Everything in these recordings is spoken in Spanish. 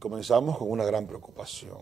comenzamos con una gran preocupación.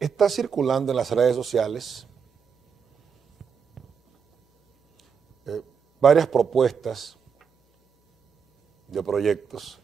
Está circulando en las redes sociales eh, varias propuestas de proyectos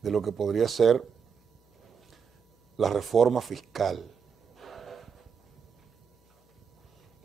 de lo que podría ser la reforma fiscal,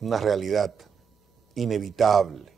una realidad inevitable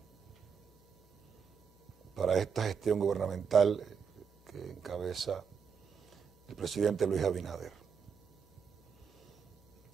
para esta gestión gubernamental que encabeza el presidente Luis Abinader.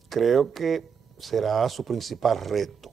Creo que será su principal reto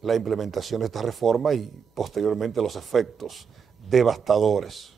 la implementación de esta reforma y posteriormente los efectos devastadores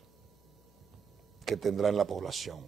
que tendrá en la población.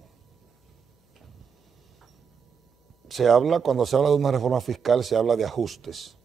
Se habla, cuando se habla de una reforma fiscal, se habla de ajustes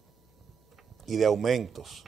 y de aumentos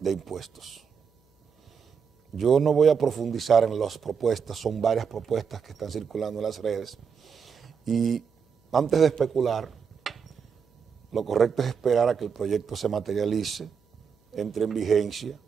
de impuestos. Yo no voy a profundizar en las propuestas, son varias propuestas que están circulando en las redes. Y antes de especular, lo correcto es esperar a que el proyecto se materialice, entre en vigencia,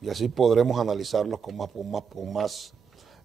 y así podremos analizarlos con más, con más,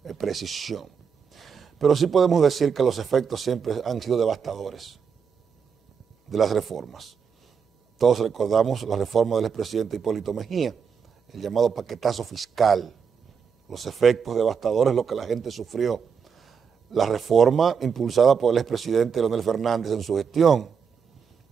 eh, precisión. Pero sí podemos decir que los efectos siempre han sido devastadores de las reformas. Todos recordamos la reforma del expresidente Hipólito Mejía, el llamado paquetazo fiscal, los efectos devastadores, lo que la gente sufrió. La reforma impulsada por el expresidente Leonel Fernández en su gestión,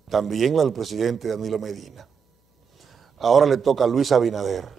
también la del presidente Danilo Medina. Ahora le toca a Luis Abinader.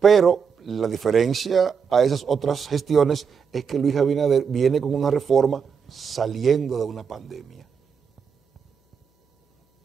Pero la diferencia a esas otras gestiones es que Luis Abinader viene con una reforma saliendo de una pandemia.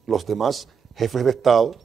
Los demás jefes de Estado,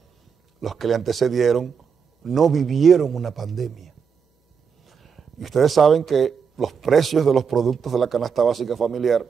los que le antecedieron, no vivieron una pandemia. Y ustedes saben que los precios de los productos de la canasta básica familiar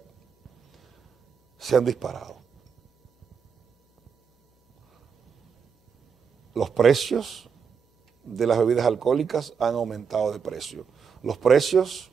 se han disparado. Los precios de las bebidas alcohólicas han aumentado de precio. Los precios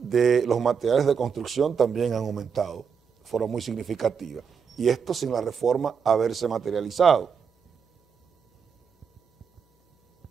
de los materiales de construcción también han aumentado de forma muy significativa. Y esto sin la reforma haberse materializado.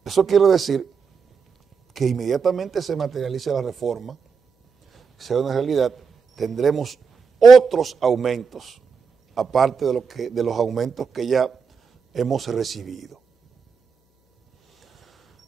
Eso quiere decir que inmediatamente se materialice la reforma, sea una realidad, tendremos otros aumentos, aparte de, lo que, de los aumentos que ya hemos recibido.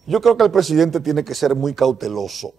Yo creo que el presidente tiene que ser muy cauteloso.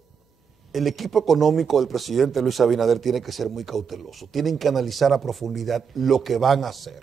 El equipo económico del presidente Luis Abinader tiene que ser muy cauteloso. Tienen que analizar a profundidad lo que van a hacer.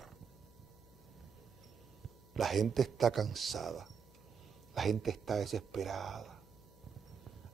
La gente está cansada. La gente está desesperada.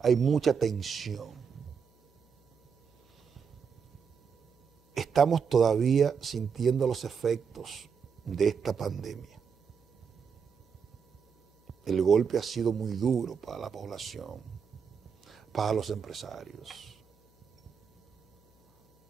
Hay mucha tensión. estamos todavía sintiendo los efectos de esta pandemia. El golpe ha sido muy duro para la población, para los empresarios,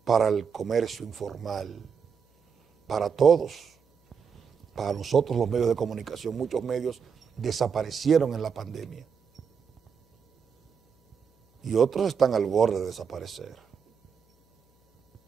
para el comercio informal, para todos, para nosotros los medios de comunicación. Muchos medios desaparecieron en la pandemia y otros están al borde de desaparecer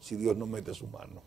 si Dios no mete su mano.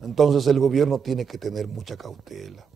Entonces el gobierno tiene que tener mucha cautela.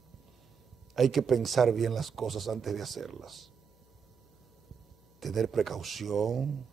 Hay que pensar bien las cosas antes de hacerlas. Tener precaución,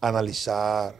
analizar,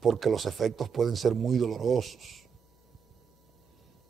porque los efectos pueden ser muy dolorosos.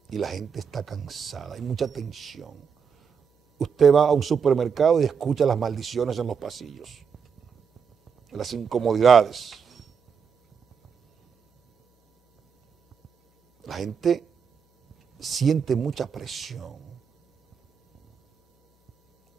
Y la gente está cansada, hay mucha tensión. Usted va a un supermercado y escucha las maldiciones en los pasillos, las incomodidades La gente siente mucha presión.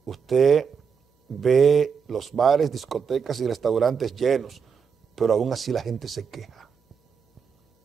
Usted ve los bares, discotecas y restaurantes llenos, pero aún así la gente se queja.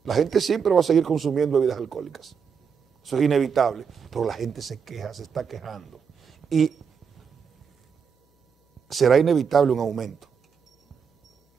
La gente siempre va a seguir consumiendo bebidas alcohólicas. Eso es inevitable, pero la gente se queja, se está quejando. Y será inevitable un aumento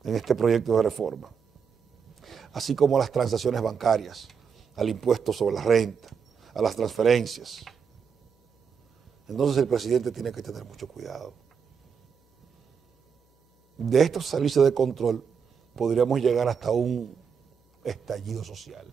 en este proyecto de reforma, así como las transacciones bancarias al impuesto sobre la renta, a las transferencias. Entonces el presidente tiene que tener mucho cuidado. De esto salirse de control podríamos llegar hasta un estallido social.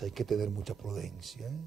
hay que tener mucha prudencia, ¿eh?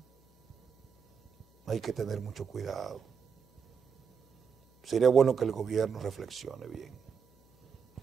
hay que tener mucho cuidado. Sería bueno que el gobierno reflexione bien.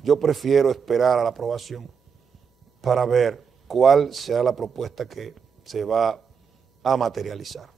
Yo prefiero esperar a la aprobación para ver cuál sea la propuesta que se va a materializar.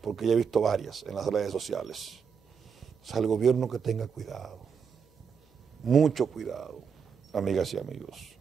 Porque ya he visto varias en las redes sociales. O sea, el gobierno que tenga cuidado. Mucho cuidado, amigas y amigos.